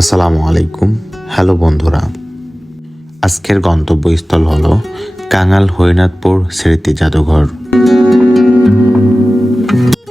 আসসালামু আলাইকুম। হ্যালো বন্ধুরা, আজকের গন্তব্যস্থল হল কাঙাল হরিনাথপুর স্মৃতি জাদুঘর।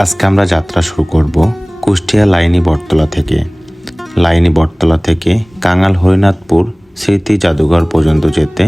আজকে আমরা যাত্রা শুরু করব কুষ্টিয়া লাইনি বটতলা থেকে। লাইনি বটতলা থেকে কাঙাল হরিনাথপুর স্মৃতি জাদুঘর পর্যন্ত যেতে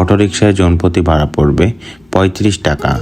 অটোরিকশায় জনপ্রতি ভাড়া পড়বে পঁয়ত্রিশ টাকা।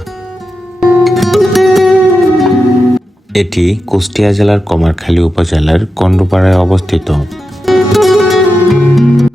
এটি কুষ্টিয়া জেলার কমারখালী উপজেলার কন্ডুপাড়ায় অবস্থিত।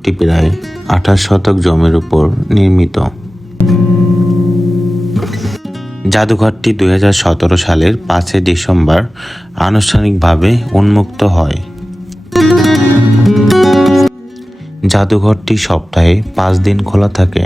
এটি প্রায় আঠাশ শতক জমির উপর নির্মিত। জাদুঘরটি দুই সালের পাঁচই ডিসেম্বর আনুষ্ঠানিকভাবে উন্মুক্ত হয়। জাদুঘরটি সপ্তাহে পাঁচ দিন খোলা থাকে।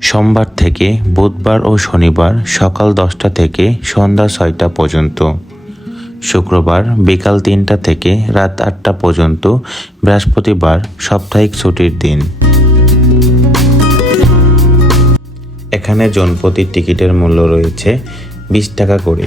সোমবার থেকে বুধবার ও শনিবার সকাল দশটা থেকে সন্ধ্যা ছয়টা পর্যন্ত। শুক্রবার বিকাল তিনটা থেকে রাত আটটা পর্যন্ত বৃহস্পতিবার সাপ্তাহিক ছুটির দিন। এখানে জনপতি টিকিটের মূল্য রয়েছে বিশ টাকা করে।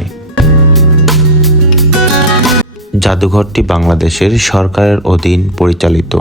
জাদুঘরটি বাংলাদেশের সরকারের অধীন পরিচালিত।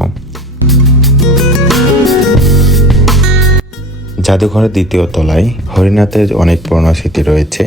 জাদুঘরের দ্বিতীয় তলায় হরিনাথের অনেক পুরনো স্মৃতি রয়েছে,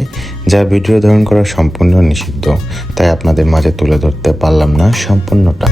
যা ভিডিও ধারণ করা সম্পূর্ণ নিষিদ্ধ। তাই আপনাদের মাঝে তুলে ধরতে পারলাম না সম্পূর্ণটা।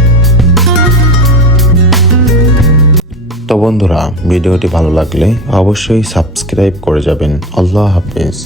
তো বন্ধুরা, ভিডিওটি ভালো লাগলে অবশ্যই সাবস্ক্রাইব করে যাবেন। আল্লাহ হাফেজ।